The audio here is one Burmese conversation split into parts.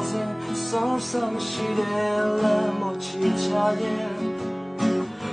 causing some some shit and more chit chatting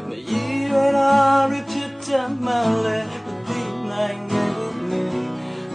မရည်ရွယ်တာရဖြစ်တဲ့မှလဲမသိနိုင်ခဲ့ဘူးမေ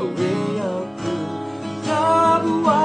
အဝေးရောက်ကူသာဘူးဝါ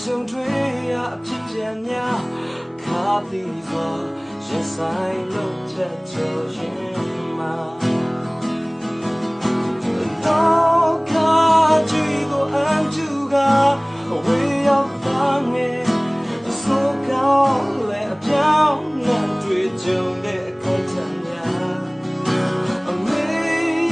ကြုံတွေ့ရအဖြစ်ပြန်များခါပြီးစွာရင်ဆိုင်လို့ချက်ချောရင်မှာ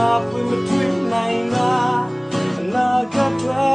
သာရှာပွင့်မတွေ့နိုင်လားအနာဂတ်တွေ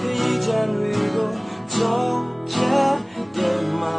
ဒီချမ်းတွေကိုကြောချက်တဲ့မှာ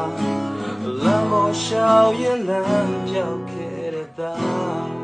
လမ်းပေါ်ရှောက်ရင်လမ်းပြောက်ခဲ့တဲ့သား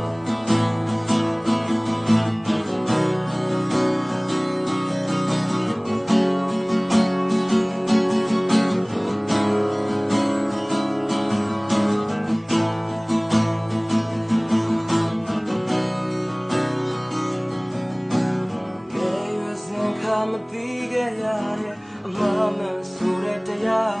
မသိခဲ့ရတဲ့အမှန်မှန်ဆိုတဲ့တရား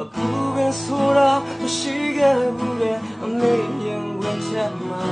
အပူပင်ဆိုတာမရှိခဲ့ဘူးလေအမေရင်ဝင်ချက်မှာ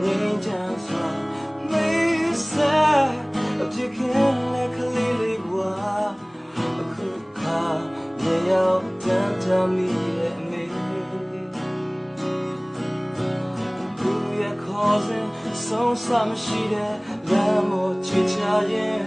ငြိမ်းချမ်းစွာမေးဆက်အဖြစ်ခင်နဲ့ကလေးလေးဘွာအခုခါမြေရောက်တန်တမီရဲ့အမေ Who you causing so some shit that more chicha yin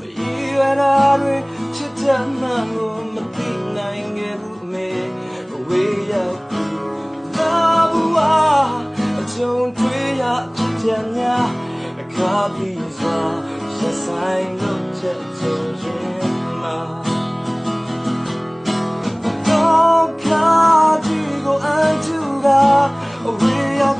You and I chita mango mati nange bu me we ya love wa a chong twi ya chita nya a ka bi zwa ya sai no chet so yin ma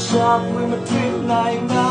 ရှာပွင့်မတွေ့နိုင်တာ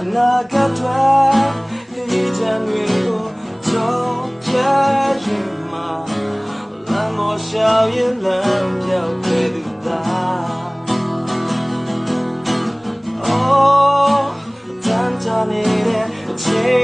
အနာဂတ်တွေဒီချမ်းတွေကိုကြောပြရင်မှာလမ်းပေါ်ရှောင်ရင်လမ်းပြောက်ခဲ့သူသား Oh တန်ကြနေတဲ့အချိန်တို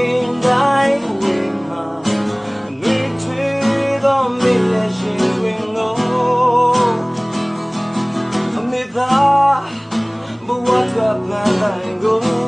န်းတိုင်းကို